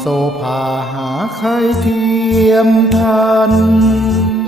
โซภาหาใครเทียมทัน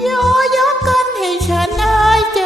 ยอยกกันให้ฉันอายใจ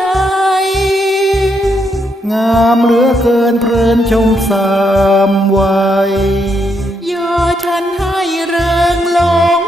งามเหลือเกินเพลินชมสามวัยยอฉันให้เริงหลง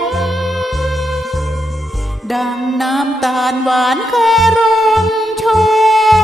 ดังน้ำตาลหวานคารมช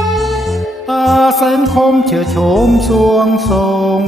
มตาแสนคมเชื่อโฉมสวงทรง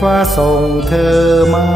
ฟ้าส่งเธอมา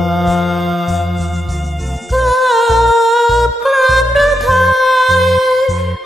กราบกรานพระไทย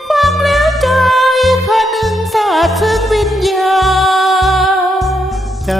ฟังแล้วใจข้าหนึ่งสาบซึ่งวิญญาณใจ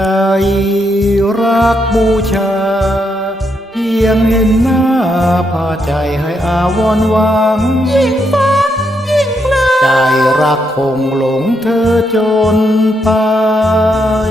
รักบูชา เพียงเห็นหน้าพาใจให้อาวรณ์หวังยิ่งฟังยิ่งเพลิใจนรักคงหลงเธอจนตาย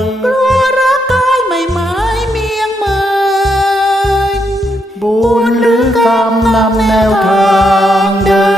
รือกรรมนำแนวทางเดิ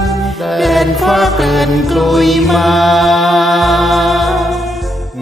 น เดินฟ้าเกินกลุยมา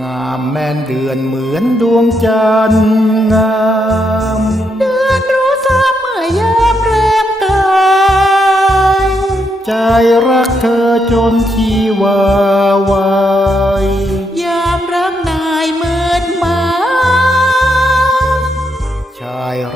งามแม่นเดือนเหมือนดวงจันทร์งามเดือนรู้สาเมื่อยามแรมกายใจรักเธอจนชีวาวาย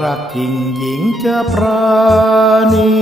รักจริงหญิงจะปราณี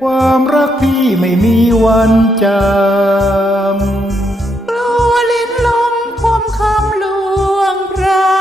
ความรักพี่ไม่มีวันจางกลัวลิ้นลมคมคำลวงพรา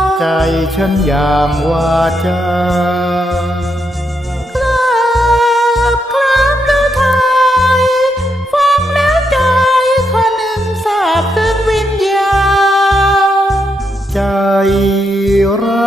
งใจฉันอย่างว่าจา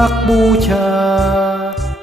กบูชา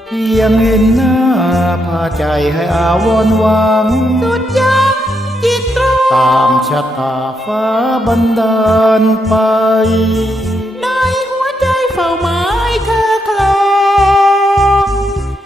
เพียงเห็นหน้าพาใจให้อาวรณ์หวัง สุดยังจิตตรงตามชะตาฟ้าบันดาลไป ในหัวใจเฝ้าหมายเธอคลอง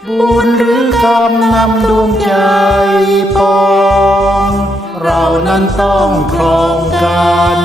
บุญหรือกรรมนำดวงใจปอง เรานั้นต้องครองกัน